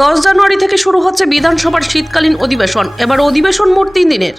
দশ জানুয়ারি থেকে শুরু হচ্ছে বিধানসভার শীতকালীন অধিবেশন। এবার অধিবেশন মোট তিন দিনের।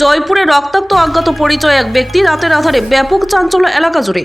জয়পুরে রক্তাক্ত অজ্ঞাত পরিচয় এক ব্যক্তি, রাতের আধারে ব্যাপক চাঞ্চল্য এলাকা জুড়ে।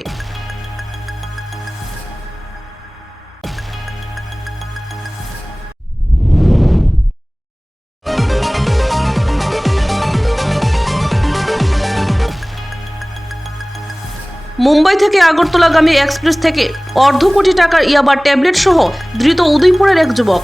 মুম্বাই থেকে আগরতলাগামী এক্সপ্রেস থেকে অর্ধ কোটি টাকার ইয়াবার ট্যাবলেট সহ ধৃত উদয়পুরের এক যুবক।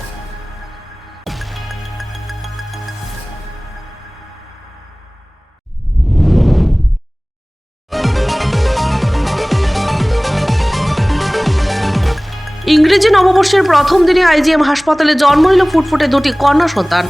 ইংরেজি নববর্ষের প্রথম দিনে আইজিএম হাসপাতালে জন্ম নিল ফুটফুটে দুটি কন্যা সন্তান।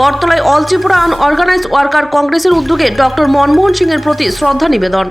বটতলায় অল ত্রিপুরা আনঅর্গানাইজড ওয়ার্কার কংগ্রেসের উদ্যোগে ডক্টর মনমোহন সিংয়ের প্রতি শ্রদ্ধা নিবেদন।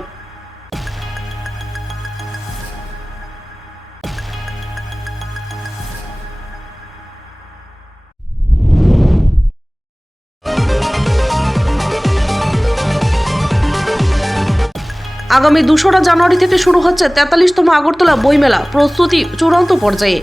আগামী দুশোরা জানুয়ারি থেকে শুরু হচ্ছে তেতাল্লিশতম আগরতলা বইমেলা। প্রস্তুতি চূড়ান্ত পর্যায়ে।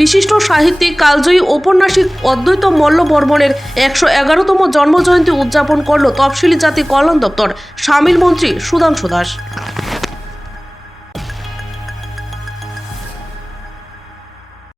বিশিষ্ট সাহিত্যিক কালজয়ী ঔপন্যাসিক অদ্বৈত মল্ল বর্মনের একশো এগারোতম জন্মজয়ন্তী উদযাপন করল তফসিলি জাতি কল্যাণ দপ্তর। সামিল মন্ত্রী সুধাংশু দাস।